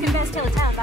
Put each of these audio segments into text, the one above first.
Can best kill a town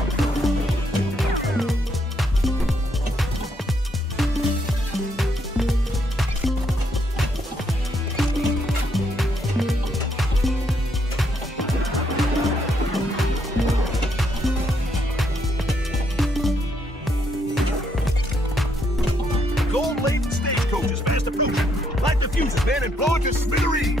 fuses, man, and blow it to smithereens.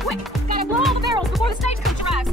Quick, gotta blow all the barrels before the stagecoach arrives.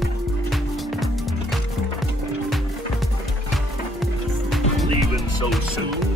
Leaving so soon?